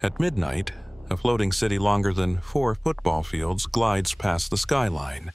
At midnight, a floating city longer than four football fields glides past the skyline,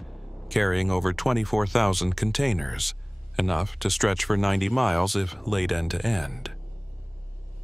carrying over 24,000 containers, enough to stretch for 90 miles if laid end to end.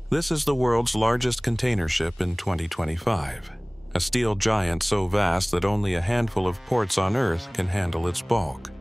This is the world's largest container ship in 2025, a steel giant so vast that only a handful of ports on Earth can handle its bulk.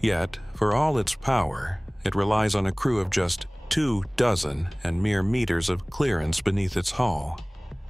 Yet, for all its power, it relies on a crew of just two dozen and mere meters of clearance beneath its hull.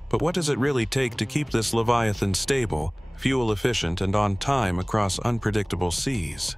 But what does it really take to keep this Leviathan stable, fuel efficient, and on time across unpredictable seas?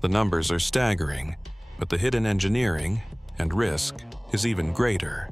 The numbers are staggering, but the hidden engineering and risk is even greater.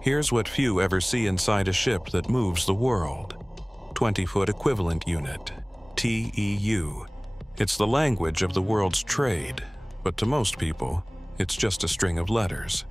Here's what few ever see inside a ship that moves the world 20 foot equivalent unit, TEU. It's the language of the world's trade, but to most people, it's just a string of letters.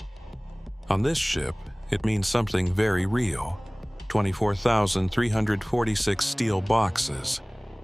On this ship, it means something very real 24,346 steel boxes,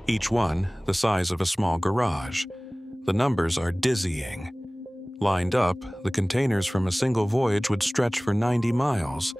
each one the size of a small garage. The numbers are dizzying. Lined up, the containers from a single voyage would stretch for 90 miles,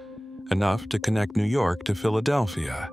enough to connect New York to Philadelphia.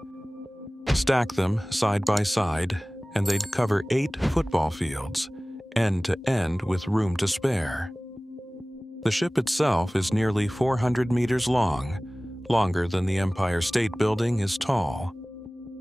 Stack them side by side, and they'd cover eight football fields, end to end with room to spare. The ship itself is nearly 400 meters long, longer than the Empire State Building is tall.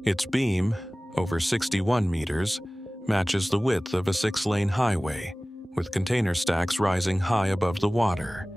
Its beam, over 61 meters, matches the width of a six lane highway, with container stacks rising high above the water,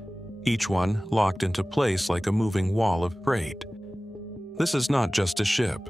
each one locked into place like a moving wall of freight. This is not just a ship,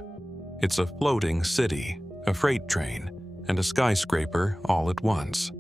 it's a floating city, a freight train, and a skyscraper all at once.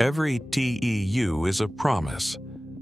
Every TEU is a promise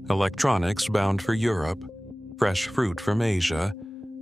electronics bound for Europe, fresh fruit from Asia,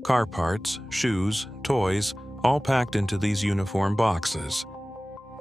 car parts, shoes, toys, all packed into these uniform boxes.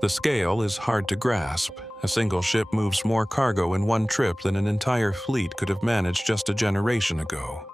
The scale is hard to grasp. A single ship moves more cargo in one trip than an entire fleet could have managed just a generation ago.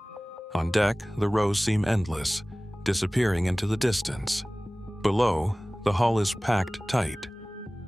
On deck, the rows seem endless, disappearing into the distance. Below, the hull is packed tight,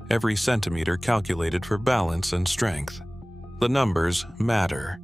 every centimeter calculated for balance and strength. The numbers matter.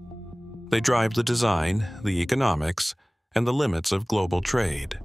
They drive the design, the economics, and the limits of global trade.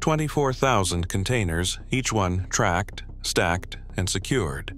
24,000 containers, each one tracked, stacked, and secured.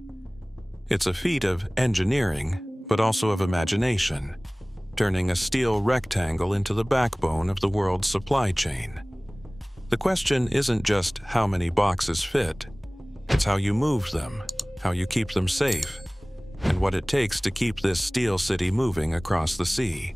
It's a feat of engineering, but also of imagination, turning a steel rectangle into the backbone of the world's supply chain. The question isn't just how many boxes fit, it's how you move them, how you keep them safe, and what it takes to keep this steel city moving across the sea.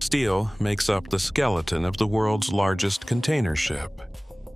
Steel makes up the skeleton of the world's largest container ship,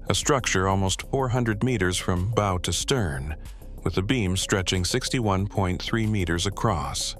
a structure almost 400 meters from bow to stern, with a beam stretching 61.3 meters across.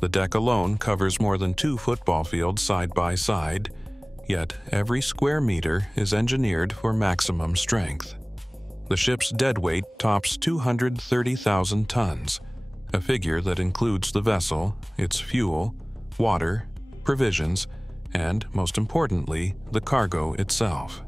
The deck alone covers more than two football fields side by side, yet every square meter is engineered for maximum strength. The ship's deadweight tops 230,000 tons, a figure that includes the vessel, its fuel, water, provisions, and, most importantly, the cargo itself.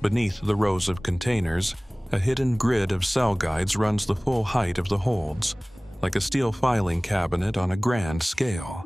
Beneath the rows of containers, a hidden grid of cell guides runs the full height of the holds, like a steel filing cabinet on a grand scale.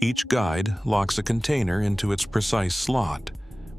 Each guide locks a container into its precise slot,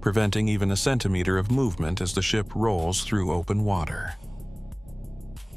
preventing even a centimeter of movement as the ship rolls through open water.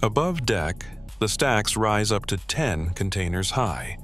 Above deck, the stacks rise up to 10 containers high,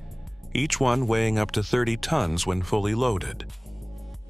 each one weighing up to 30 tons when fully loaded.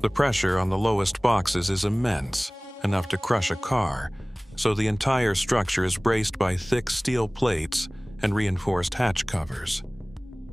The pressure on the lowest boxes is immense, enough to crush a car, so the entire structure is braced by thick steel plates and reinforced hatch covers.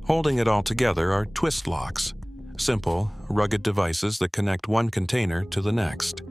Holding it all together are twist locks, simple, rugged devices that connect one container to the next.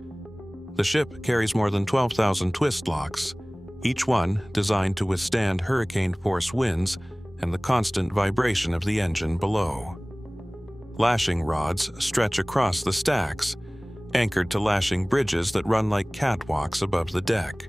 The ship carries more than 12,000 twist locks, each one designed to withstand hurricane force winds and the constant vibration of the engine below. Lashing rods stretch across the stacks, anchored to lashing bridges that run like catwalks above the deck.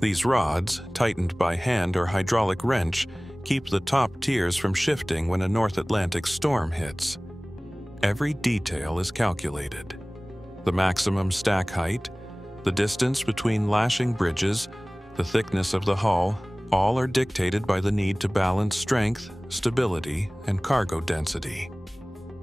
These rods, tightened by hand or hydraulic wrench, keep the top tiers from shifting when a North Atlantic storm hits. Every detail is calculated. The maximum stack height, the distance between lashing bridges, the thickness of the hull, all are dictated by the need to balance strength, stability, and cargo density.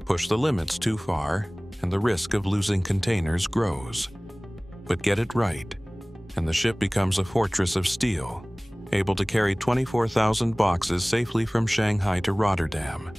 Push the limits too far, and the risk of losing containers grows. But get it right, and the ship becomes a fortress of steel, able to carry 24,000 boxes safely from Shanghai to Rotterdam,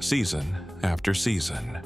season after season.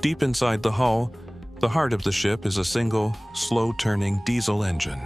Deep inside the hull, the heart of the ship is a single, slow-turning diesel engine,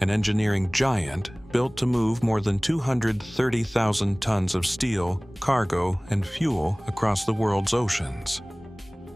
an engineering giant built to move more than 230,000 tons of steel, cargo, and fuel across the world's oceans.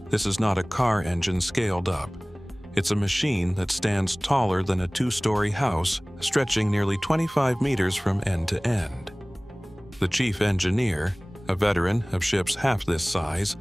This is not a car engine scaled up. It's a machine that stands taller than a two-story house, stretching nearly 25 meters from end to end. The chief engineer, a veteran of ships half this size,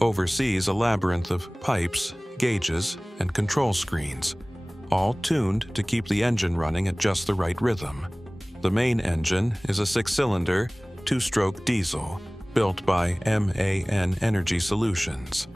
oversees a labyrinth of pipes, gauges, and control screens, all tuned to keep the engine running at just the right rhythm. The main engine is a six-cylinder, two-stroke diesel built by MAN Energy Solutions.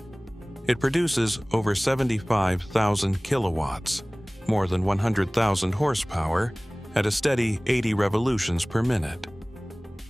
It produces over 75,000 kilowatts, more than 100,000 horsepower, at a steady 80 revolutions per minute.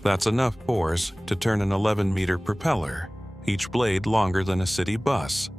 That's enough force to turn an 11-meter propeller, each blade longer than a city bus.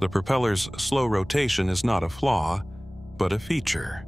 The propeller's slow rotation is not a flaw, but a feature.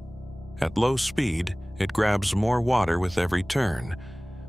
At low speed, it grabs more water with every turn,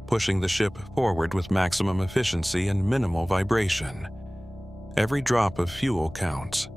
pushing the ship forward with maximum efficiency and minimal vibration. Every drop of fuel counts.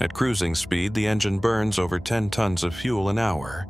At cruising speed, the engine burns over 10 tons of fuel an hour,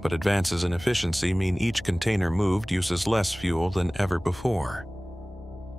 but advances in efficiency mean each container moved uses less fuel than ever before.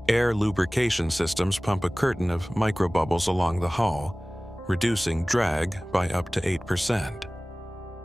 Air lubrication systems pump a curtain of microbubbles along the hull, reducing drag by up to 8%.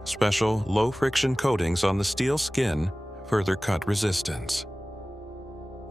Special low-friction coatings on the steel skin further cut resistance.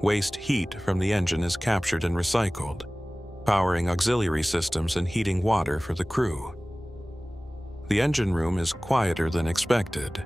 Waste heat from the engine is captured and recycled, powering auxiliary systems and heating water for the crew. The engine room is quieter than expected,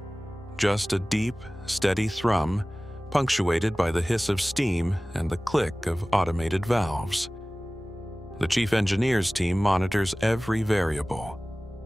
just a deep, steady thrum punctuated by the hiss of steam and the click of automated valves. The chief engineer's team monitors every variable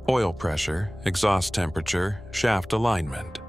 oil pressure, exhaust temperature, shaft alignment.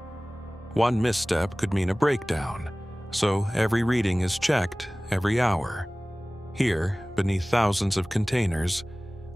One misstep could mean a breakdown, so every reading is checked every hour. Here, beneath thousands of containers,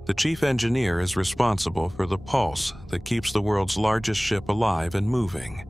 the chief engineer is responsible for the pulse that keeps the world's largest ship alive and moving,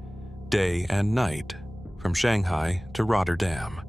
day and night, from Shanghai to Rotterdam.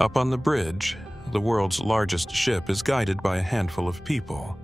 Up on the bridge, the world's largest ship is guided by a handful of people.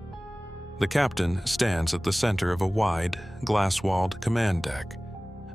The captain stands at the center of a wide, glass-walled command deck,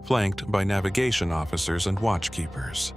flanked by navigation officers and watchkeepers.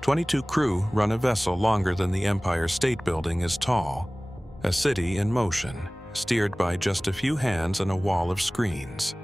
22 crew run a vessel longer than the Empire State Building is tall, a city in motion, steered by just a few hands and a wall of screens.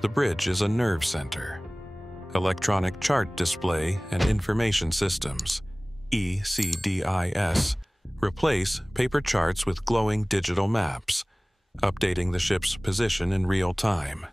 The bridge is a nerve center. Electronic chart display and information systems, ECDIS, replace paper charts with glowing digital maps, updating the ship's position in real time.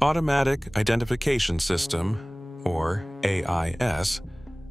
Automatic Identification System, or AIS,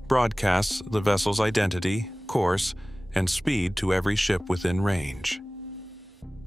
broadcasts the vessel's identity, course, and speed to every ship within range.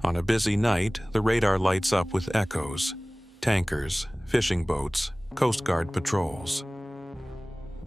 On a busy night, the radar lights up with echoes, tankers, fishing boats, Coast Guard patrols.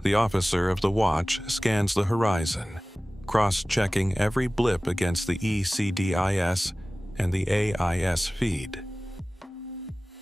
The officer of the watch scans the horizon, cross-checking every blip against the ECDIS and the AIS feed.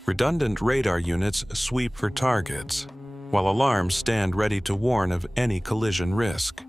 Redundant radar units sweep for targets, while alarms stand ready to warn of any collision risk.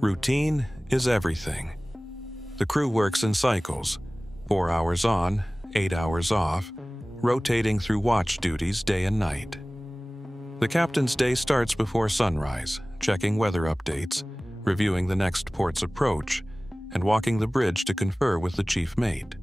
Routine is everything. The crew works in cycles, four hours on, eight hours off, rotating through watch duties day and night. The captain's day starts before sunrise, checking weather updates, reviewing the next port's approach, and walking the bridge to confer with the chief mate.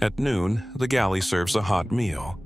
At noon, the galley serves a hot meal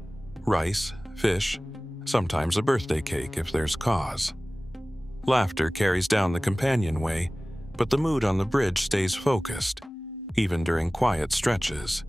rice, fish, sometimes a birthday cake if there's cause. Laughter carries down the companionway, but the mood on the bridge stays focused, even during quiet stretches.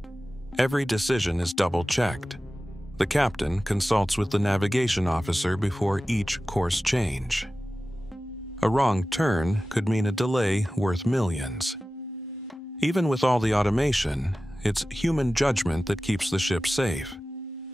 Every decision is double checked the captain consults with the navigation officer before each course change. A wrong turn could mean a delay worth millions. Even with all the automation, it's human judgment that keeps the ship safe,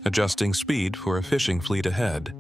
adjusting speed for a fishing fleet ahead,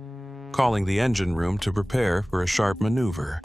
calling the engine room to prepare for a sharp maneuver,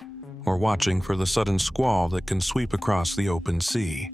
or watching for the sudden squall that can sweep across the open sea.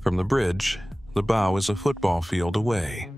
From the bridge, the bow is a football field away.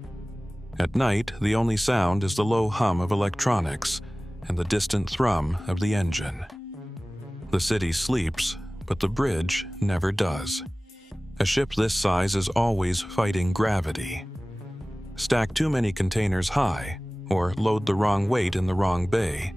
At night, the only sound is the low hum of electronics and the distant thrum of the engine. The city sleeps, but the bridge never does. A ship this size is always fighting gravity. Stack too many containers high, or load the wrong weight in the wrong bay,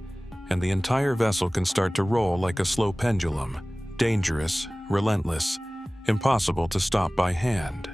and the entire vessel can start to roll like a slow pendulum, dangerous, relentless, impossible to stop by hand.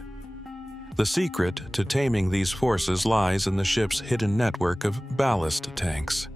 The secret to taming these forces lies in the ship's hidden network of ballast tanks.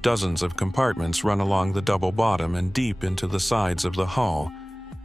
Dozens of compartments run along the double bottom and deep into the sides of the hull,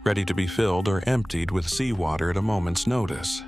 ready to be filled or emptied with seawater at a moment's notice.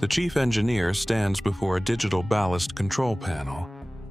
The chief engineer stands before a digital ballast control panel,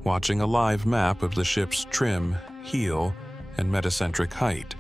watching a live map of the ship's trim, heel, and metacentric height,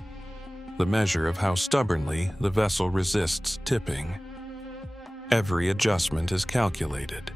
the measure of how stubbornly the vessel resists tipping. Every adjustment is calculated.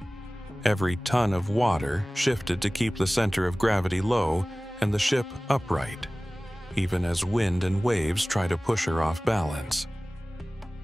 Every ton of water shifted to keep the center of gravity low and the ship upright, even as wind and waves try to push her off balance.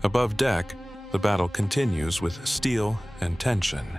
Above deck, the battle continues with steel and tension.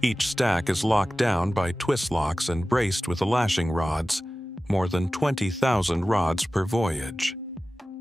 Each stack is locked down by twist locks and braced with lashing rods, more than 20,000 rods per voyage.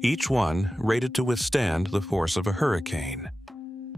Each one rated to withstand the force of a hurricane.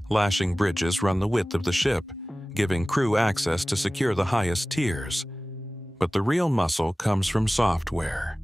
Lashing bridges run the width of the ship, giving crew access to secure the highest tiers. But the real muscle comes from software.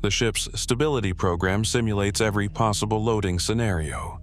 The ship's stability program simulates every possible loading scenario,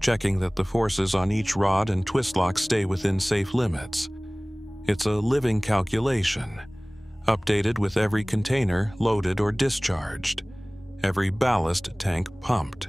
checking that the forces on each rod and twist lock stay within safe limits. It's a living calculation, updated with every container loaded or discharged, every ballast tank pumped.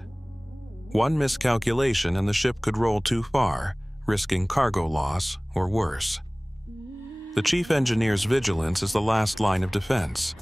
One miscalculation and the ship could roll too far, risking cargo loss or worse. The chief engineer's vigilance is the last line of defense,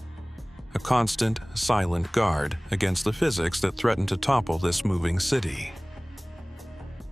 a constant, silent guard against the physics that threaten to topple this moving city.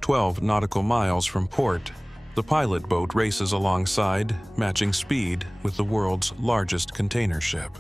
Twelve nautical miles from port, the pilot boat races alongside, matching speed with the world's largest container ship.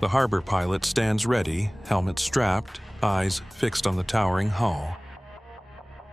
The harbor pilot stands ready, helmet strapped, eyes fixed on the towering hull.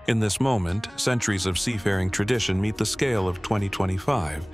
In this moment, centuries of seafaring tradition meet the scale of 2025,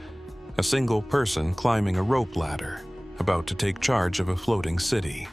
a single person climbing a rope ladder, about to take charge of a floating city.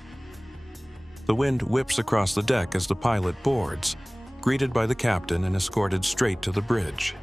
The wind whips across the deck as the pilot boards, greeted by the captain and escorted straight to the bridge.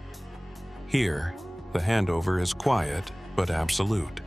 Here, the handover is quiet but absolute.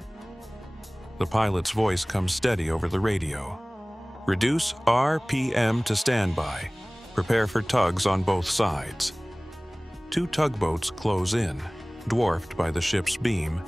The pilot's voice comes steady over the radio. Reduce RPM to standby. Prepare for tugs on both sides. Two tugboats close in, dwarfed by the ship's beam,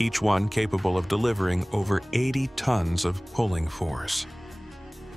each one capable of delivering over 80 tons of pulling force.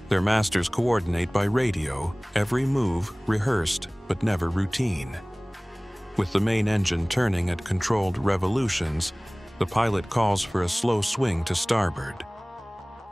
Their masters coordinate by radio, every move rehearsed but never routine. With the main engine turning at controlled revolutions, the pilot calls for a slow swing to starboard.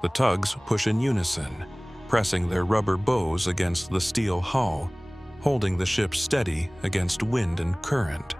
The tugs push in unison, pressing their rubber bows against the steel hull, holding the ship steady against wind and current.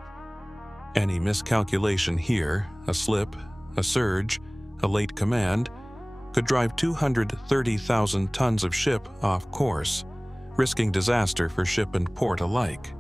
Any miscalculation here, a slip, a surge, a late command, could drive 230,000 tons of ship off course, risking disaster for ship and port alike.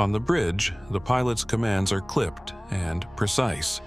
On the bridge, the pilot's commands are clipped and precise.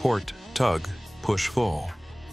Port, tug, push full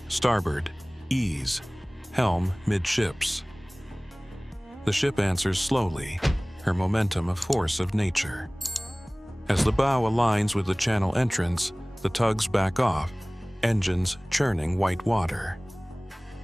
starboard, ease, helm midships. The ship answers slowly, her momentum a force of nature. As the bow aligns with the channel entrance, the tugs back off, engines churning white water.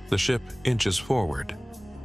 The ship inches forward,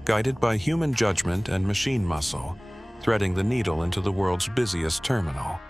guided by human judgment and machine muscle, threading the needle into the world's busiest terminal.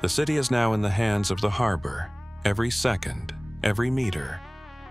The city is now in the hands of the harbor, every second, every meter,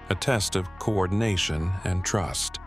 a test of coordination and trust.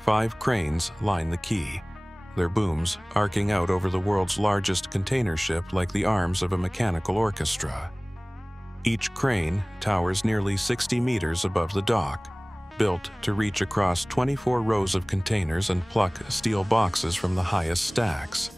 Five cranes line the quay, their booms arcing out over the world's largest container ship like the arms of a mechanical orchestra. Each crane towers nearly 60 meters above the dock, built to reach across 24 rows of containers and pluck steel boxes from the highest stacks.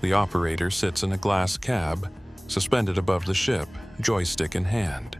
The operator sits in a glass cab, suspended above the ship, joystick in hand.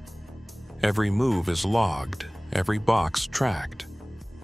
Every move is logged, every box tracked,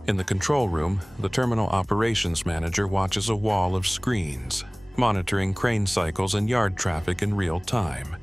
In the control room, the terminal operations manager watches a wall of screens, monitoring crane cycles and yard traffic in real time.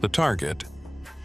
The target?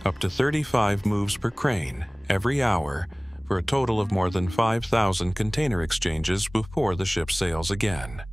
Up to 35 moves per crane every hour for a total of more than 5,000 container exchanges before the ship sails again.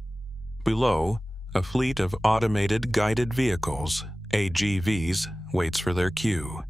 Below, a fleet of automated guided vehicles, AGVs, waits for their cue.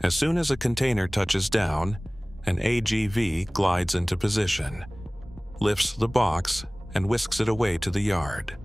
As soon as a container touches down, an AGV glides into position, lifts the box, and whisks it away to the yard.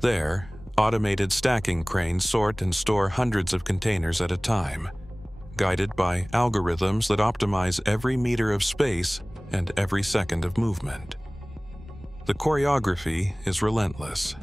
There, automated stacking cranes sort and store hundreds of containers at a time, guided by algorithms that optimize every meter of space and every second of movement. The choreography is relentless.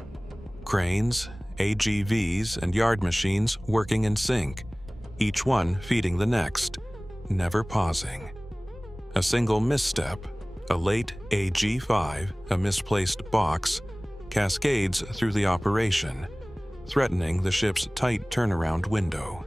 Cranes, AGVs, and yard machines working in sync, each one feeding the next, never pausing. A single misstep, a late AGV, a misplaced box, cascades through the operation, threatening the ship's tight turnaround window.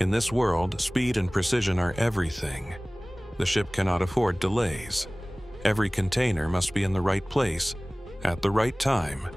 In this world, speed and precision are everything. The ship cannot afford delays. Every container must be in the right place, at the right time,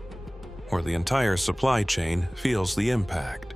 or the entire supply chain feels the impact.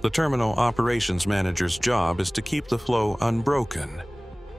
The terminal operations manager's job is to keep the flow unbroken,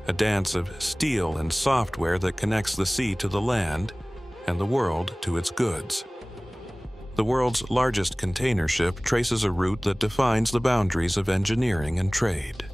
a dance of steel and software that connects the sea to the land and the world to its goods. The world's largest container ship traces a route that defines the boundaries of engineering and trade.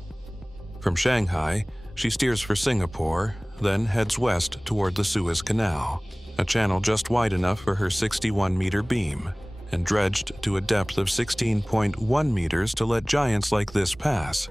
From Shanghai, she steers for Singapore, then heads west toward the Suez Canal, a channel just wide enough for her 61-meter beam, and dredged to a depth of 16.1 meters to let giants like this pass.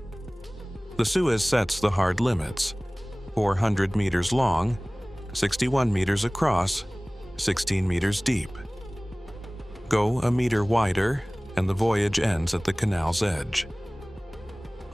The Suez sets the hard limits, 400 meters long, 61 meters across, 16 meters deep. Go a meter wider, and the voyage ends at the canal's edge.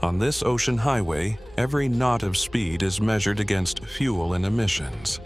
On this ocean highway, every knot of speed is measured against fuel and emissions.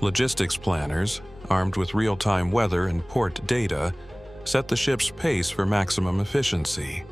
Logistics planners, armed with real-time weather and port data, set the ship's pace for maximum efficiency.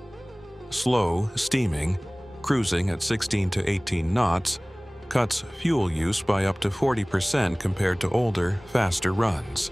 Slow, steaming, cruising at 16 to 18 knots, cuts fuel use by up to 40% compared to older, faster runs.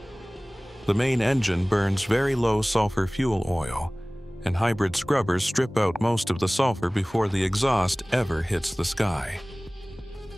The main engine burns very low sulfur fuel oil, and hybrid scrubbers strip out most of the sulfur before the exhaust ever hits the sky.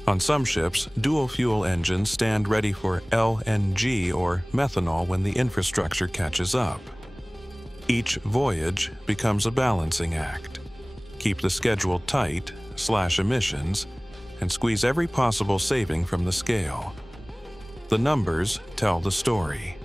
On some ships, dual-fuel engines stand ready for LNG or methanol when the infrastructure catches up. Each voyage becomes a balancing act. Keep the schedule tight, slash emissions, and squeeze every possible saving from the scale. The numbers tell the story.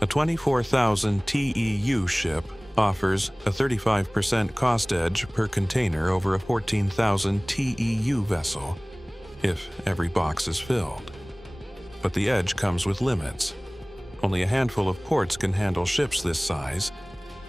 A 24,000 TEU ship offers a 35% cost edge per container over a 14,000 TEU vessel, if every box is filled. But the edge comes with limits. Only a handful of ports can handle ships this size,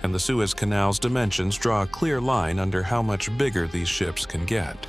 and the Suez Canal's dimensions draw a clear line under how much bigger these ships can get.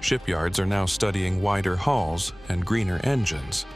Shipyards are now studying wider hulls and greener engines,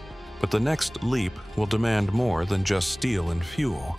but the next leap will demand more than just steel and fuel.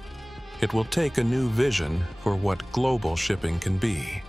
It will take a new vision for what global shipping can be.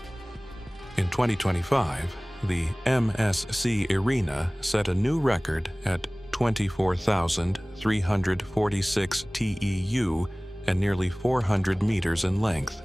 In 2025, the MSC Irina set a new record at 24,346 TEU and nearly 400 meters in length,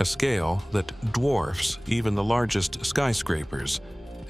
a scale that dwarfs even the largest skyscrapers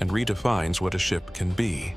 and redefines what a ship can be.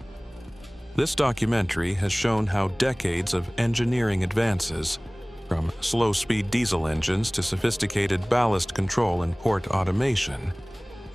This documentary has shown how decades of engineering advances, from slow-speed diesel engines to sophisticated ballast control and port automation,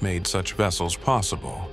made such vessels possible.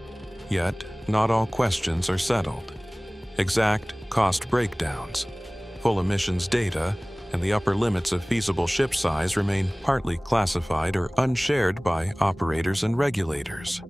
Yet, not all questions are settled. Exact cost breakdowns, full emissions data, and the upper limits of feasible ship size remain partly classified or unshared by operators and regulators.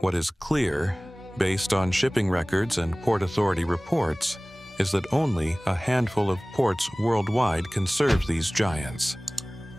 What is clear based on shipping records and Port Authority reports, is that only a handful of ports worldwide can serve these giants,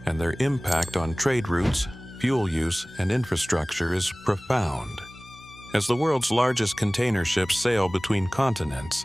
and their impact on trade routes, fuel use, and infrastructure is profound. As the world's largest container ships sail between continents,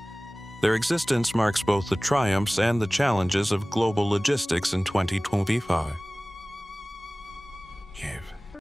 their existence marks both the triumphs and the challenges of global logistics in 2025. Kiev.